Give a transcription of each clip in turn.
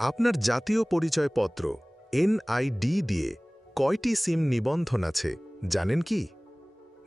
আপনার জাতীয় পরিচয়পত্র এনআইডি দিয়ে কয়টি সিম নিবন্ধন আছে, জানেন কি?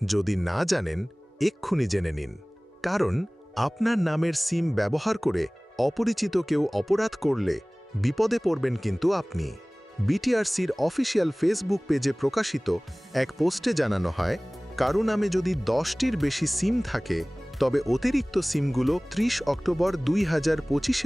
যদি না জানেন, এক্ষুনি জেনে নিন। কারণ, আপনার নামের সিম ব্যবহার করে অপরিচিত কেউ অপরাধ করলে বিপদে পড়বেন কিন্তু আপনি। বিটিআরসির অফিসিয়াল ফেসবুক পেজে প্রকাশিত এক পোস্টে জানানো হয়, কারও নামে যদি দশটির বেশি সিম থাকে, তবে অতিরিক্ত সিমগুলো ৩০ অক্টোবর দুই হাজার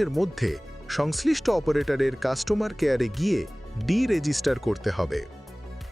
মধ্যে সংশ্লিষ্ট অপারেটরের কাস্টমার কেয়ারে গিয়ে ডি রেজিস্টার করতে হবে।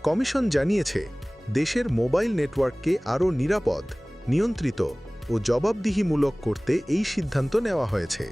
কমিশন জানিয়েছে, দেশের মোবাইল নেটওয়ার্ককে আরও নিরাপদ, নিয়ন্ত্রিত ও জবাবদিহিমূলক করতে এই সিদ্ধান্ত নেওয়া হয়েছে।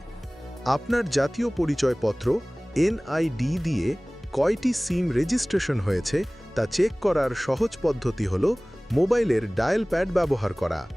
আপনার জাতীয় পরিচয়পত্র, এনআইডি দিয়ে কয়টি সিম রেজিস্ট্রেশন হয়েছে তা চেক করার সহজ পদ্ধতি হল মোবাইলের ডায়াল প্যাড ব্যবহার করা।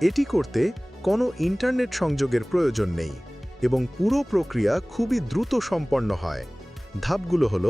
এটি করতে কোনো ইন্টারনেট সংযোগের প্রয়োজন নেই। এবং পুরো প্রক্রিয়া খুবই দ্রুত সম্পন্ন হয়। ধাপগুলো হল,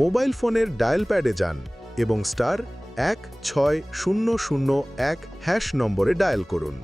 মোবাইল ফোনের ডায়াল প্যাডে যান এবং স্টার এক ছয় শূন্য শূন্য এক হ্যাশ নম্বরে ডায়াল করুন।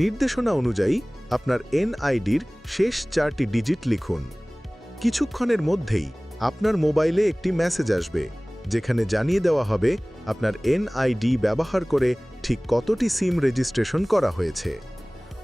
নির্দেশনা অনুযায়ী আপনার এনআইডির শেষ চারটি ডিজিট লিখুন। কিছুক্ষণের মধ্যেই আপনার মোবাইলে একটি মেসেজ আসবে, যেখানে জানিয়ে দেওয়া হবে আপনার এনআইডি ব্যবহার করে ঠিক কতটি সিম রেজিস্ট্রেশন করা হয়েছে।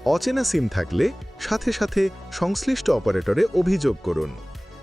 অচেনা সিম থাকলে সাথে সাথে সংশ্লিষ্ট অপারেটরে অভিযোগ করুন।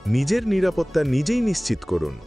নিজের নিরাপত্তা নিজেই নিশ্চিত করুন।